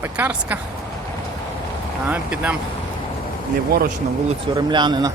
Пекарська. А ми підемо ліворуч на вулицю Ремлянина.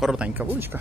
Коротенька вуличка.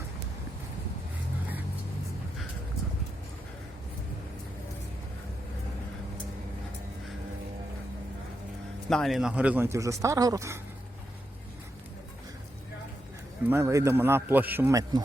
Далі на горизонті вже Старгород. Ми вийдемо на площу Митну.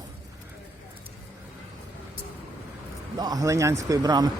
До Глинянської брами.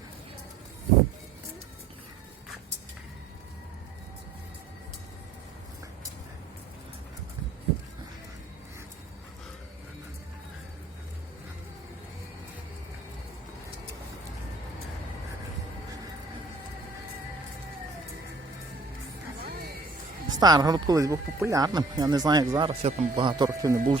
Старгород колись був популярним. Я не знаю, як зараз, я там багато років не був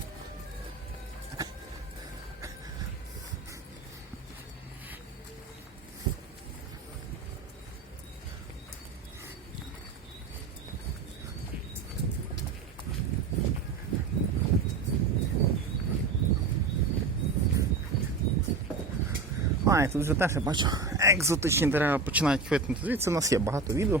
А, і тут вже теж я бачу, екзотичні дерева починають квитнути. Звідси у нас є багато відео.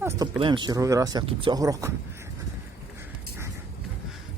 Нас то подивимось черговий раз, як тут цього року.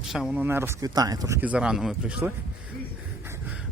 Ще воно не розквітає, трошки зарано ми прийшли.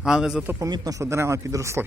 Але зато помітно, що дерева підросли.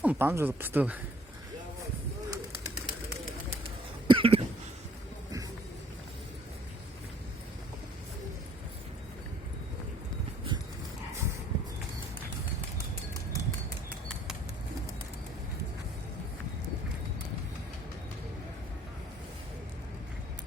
Фонтан вже запустили.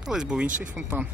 Колись був інший фонтан.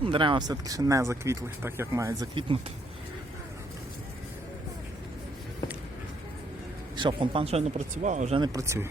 Дерева все-таки ще не заквітли, так як мають заквітнути. Що, фонтан щойно працював, а вже не працює.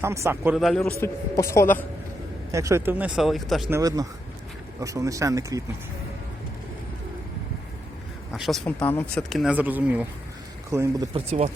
Там сакури далі ростуть по сходах, якщо йти вниз, але їх теж не видно, тому що вони ще не квітнуть. А що з фонтаном все-таки не зрозуміло, коли він буде працювати.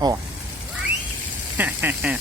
О! Хе-хе-хе.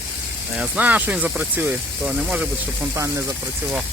Я знаю, що він запрацює, то не може бути, що фонтан не запрацював.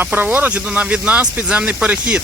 А праворуч від нас підземний перехід.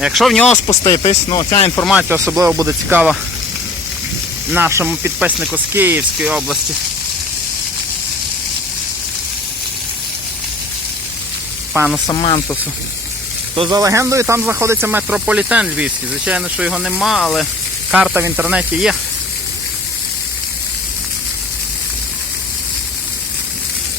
Якщо в нього спуститись, ну ця інформація особливо буде цікава нашому підписнику з Київської області. Пану Самантусу. То за легендою там знаходиться метрополітен львівський. Звичайно, що його нема, але карта в інтернеті є.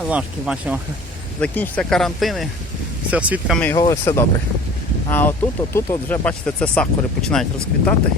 А завжди бачимо, закінчиться карантини, все свідками і голови, все добре. А отут, отут от вже бачите, це сакури починають розквітати.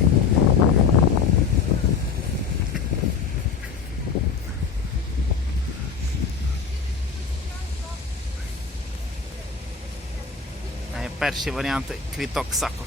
Е, перші варіанти квіток сакури.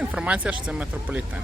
Інформація, що це метрополітен.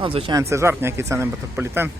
Ну, звичайно, це жарт, ніякий це не метрополітен.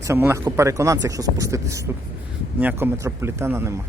Цьому легко переконатися, якщо спуститись тут ніякого метрополітена нема.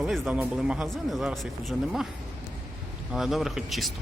Колись давно були магазини, зараз їх тут вже нема. Але добре, хоч чисто.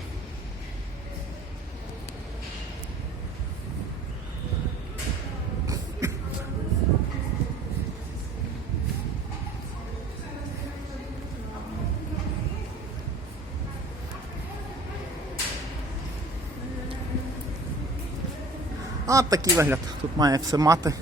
А такий вигляд. Тут має все мати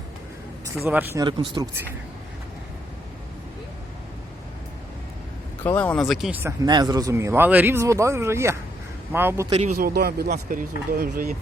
після завершення реконструкції. Коли вона закінчиться, не зрозуміло. Але рів з водою вже є. Мав бути рів з водою, будь ласка, рів з водою вже є.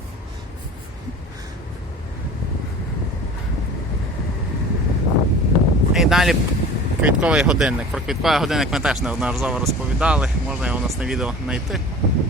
І далі квітковий годинник. Про квітковий годинник ми теж неодноразово розповідали. Можна його у нас на відео знайти.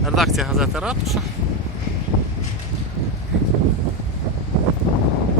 Редакція газети Ратуша.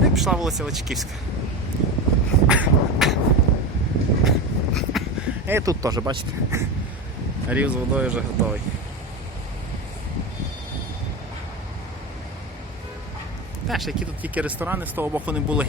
І пішла вулиця Личківська. І тут теж, бачите, рів з водою вже готовий. Теж, які тут тільки ресторани з того боку не були.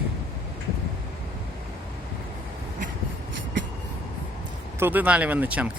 Туди далі Винниченка.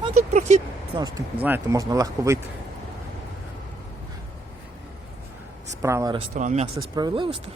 А тут прохід, знову знаєте, можна легко вийти. Справа ресторан м'ясо справедливості.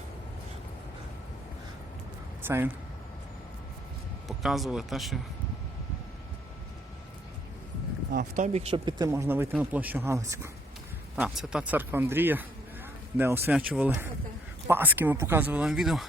Це показували те, що. А в той бік, щоб піти, можна вийти на площу Галицьку. Так, це та церква Андрія, де освячували Паски, ми показували вам відео.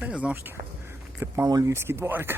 Та я знову ж таки, типало львівський дворик.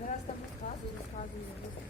Зараз там розказую, розказую.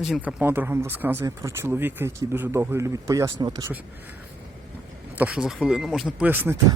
Жінка подругам розказує про чоловіка, який дуже довго і любить пояснювати щось. То, що за хвилину можна пояснити.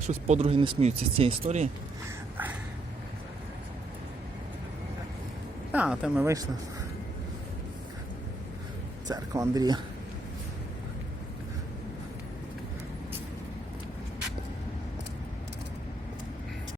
Щось подруги не сміються з цієї історії. А, те ми вийшли. Церква Андрія.